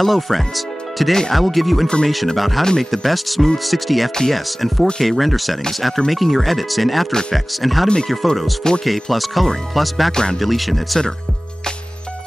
Hello friends. Today I will give you information about how to make the best smooth 60 FPS and 4K render settings after making your edits in After Effects and how to make your photos 4K plus coloring plus background deletion etc.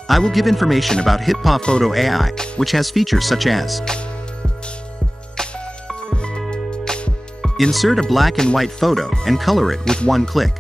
I will give information about HitPaw Photo AI, which has features such as Insert a black and white photo and color it with one click.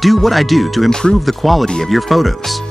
Do what I do to improve the quality of your photos.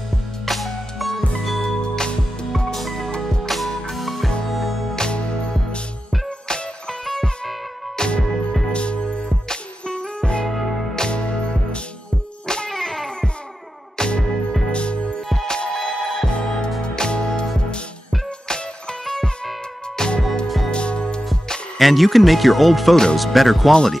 And you can make your old photos better quality.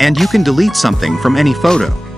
And you can delete something from any photo.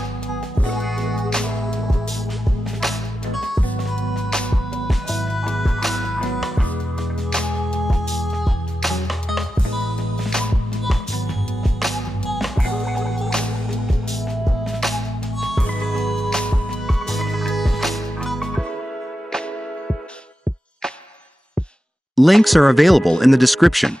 Links are available in the description.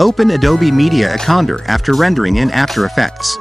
Open Adobe Media Encoder after rendering in After Effects.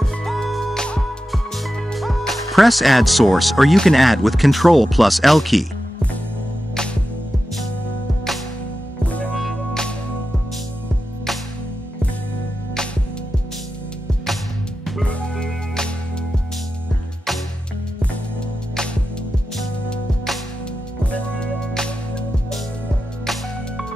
Press Add Source or you can add with Ctrl plus L key.